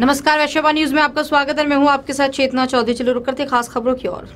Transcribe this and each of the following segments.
नमस्कार वैश्यवा न्यूज़ में आपका स्वागत है। मैं हूँ आपके साथ चेतना चौधरी। चलो रुक करते खास खबरों की ओर।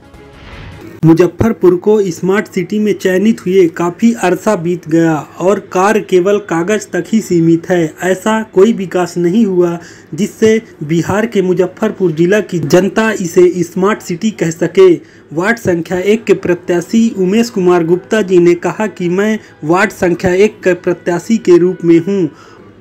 मुजफ्फरपुर को स्मार्ट सिटी में चयनित हुए काफ़ी अरसा बीत गया और कार केवल कागज़ तक ही सीमित है। ऐसा कोई विकास नहीं हुआ, जिससे बिहार के मुजफ्फरपुर जिला की जनता इसे स्मार्ट सिटी कह सके। वार्ड संख्या एक के प्रत्याशी उमेश कुमार गुप्ता जी ने कहा कि मैं वार्ड संख्या एक के प्रत्याशी के रूप में हूँ।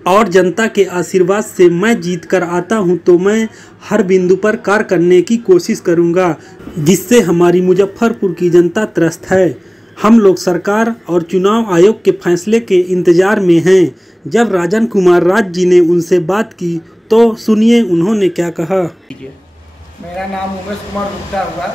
और जनता के आशीर्वाद से मैं जीत कर आता हूँ तो मैं हर बिंदु पर कार्य करने की कोशिश करूँगा, जिससे हमारी मुजफ्फरपुर की जनता त्रस्त है। हम लोग सरकार और चुनाव आयोग के फैसले के इंतज़ार में हैं। जब राजन कुमार राज जी ने उनसे बात की तो सुनिए उन्होंने क्या कहा। मेरा नाम उमेश कुमार गुप्ता हुआ,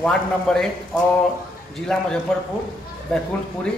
वार्ड नंबर एक, और जिला मुजफ्फरपुर, बैकुंठपुरी,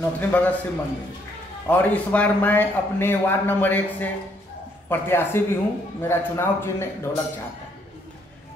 नौतनी भगत सिंह मंदिर और इस बार मैं अपने वार्ड नंबर एक से प्रत्याशी भी हूँ। मेरा चुनाव चिन्ह ढोलक छाप है।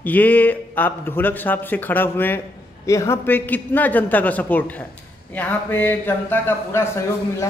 ये आप ढोलक साहब से खड़ा हुए हैं। यहाँ पे कितना जनता का सपोर्ट है? यहाँ पे जनता का पूरा सहयोग मिला।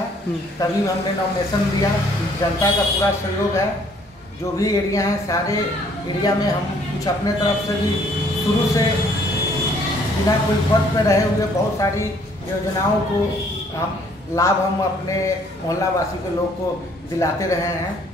तभी हमने नॉमिनेशन दिया। जनता का पूरा सहयोग है। जो भी एरिया है सारे एरिया में हम कुछ अपने तरफ़ से भी शुरू से बिना कोई पद पे रहे हुए बहुत सारी योजनाओं को हम लाभ हम अपने मोहल्लावासी के लोग को दिलाते रहे हैं।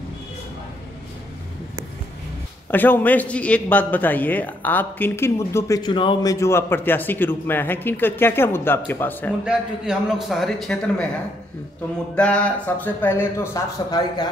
अच्छा उमेश जी एक बात बताइए आप किन किन मुद्दों पे चुनाव में जो आप प्रत्याशी के रूप में आए हैं किन का क्या क्या मुद्दा आपके पास है? मुद्दा क्योंकि हम लोग शहरी क्षेत्र में हैं तो मुद्दा सबसे पहले तो साफ़ सफ़ाई का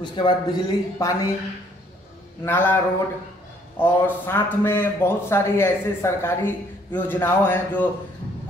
उसके बाद बिजली पानी नाला रोड और साथ में बहुत सारी ऐसे सरकारी योजनाओं हैं जो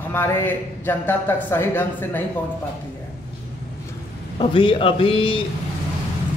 हमारे जनता तक सही ढंग से नहीं पहुँच पाती है। अभी अभी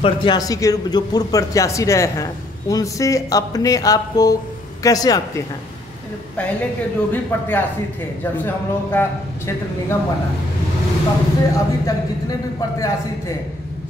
प्रत्याशी के रूप जो पूर्व प्रत्याशी रहे हैं उनसे अपने आप को कैसे आंकते हैं? पहले के जो भी प्रत्याशी थे जब से हम लोगों का क्षेत्र निगम बना तब से अभी तक जितने भी प्रत्याशी थे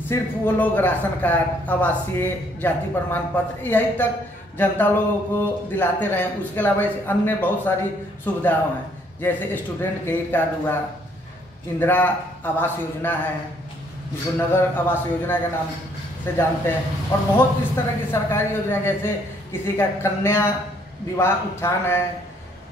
सिर्फ़ वो लोग राशन कार्ड आवासीय जाति प्रमाण पत्र यही तक जनता लोगों को दिलाते रहे। उसके अलावा अन्य बहुत सारी सुविधाएँ हैं। जैसे स्टूडेंट क्रेडिट कार्ड हुआ इंदिरा आवास योजना है जिसको नगर आवास योजना के नाम से जानते हैं, और बहुत इस तरह की सरकारी योजना जैसे किसी का कन्या विवाह उत्थान है,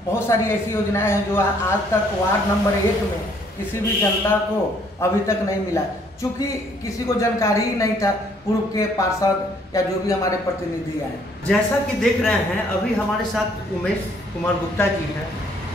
बहुत सारी ऐसी योजनाएँ हैं जो आज तक वार्ड नंबर एक में किसी भी जनता को अभी तक नहीं मिला। चूँकि किसी को जानकारी ही नहीं था, पूर्व के पार्षद या जो भी हमारे प्रतिनिधि आए जैसा कि देख रहे हैं, अभी हमारे साथ उमेश कुमार गुप्ता जी हैं।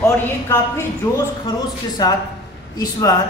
और ये काफ़ी जोश खरोश के साथ इस बार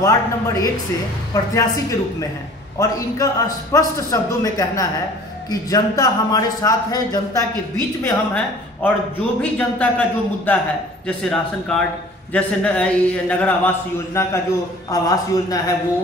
वार्ड नंबर एक से प्रत्याशी के रूप में है। और इनका स्पष्ट शब्दों में कहना है कि जनता हमारे साथ है, जनता के बीच में हम हैं, और जो भी जनता का जो मुद्दा है, जैसे राशन कार्ड, जैसे नगर आवास योजना का जो आवास योजना है वो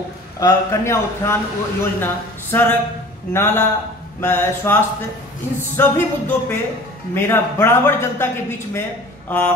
कन्या उत्थान योजना, सड़क, नाला स्वास्थ्य, इन सभी मुद्दों पे मेरा बराबर जनता के बीच में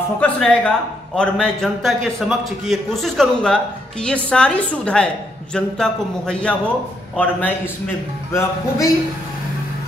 फोकस रहेगा और मैं जनता के समक्ष की ये कोशिश करूँगा कि ये सारी सुविधाएँ जनता को मुहैया हो और मैं इसमें बखूबी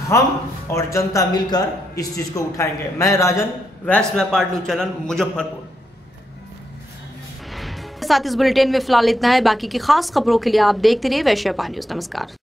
हम और जनता मिलकर इस चीज़ को उठाएँगे। मैं राजन, वैश्य व्यापार न्यूज़ चैनल, मुजफ्फरपुर। साथ इस बुलेटिन में फ़िलहाल इतना है। बाकी की खास खबरों के लिए आप देखते रहिए वैश्य न्यूज़। नमस्कार।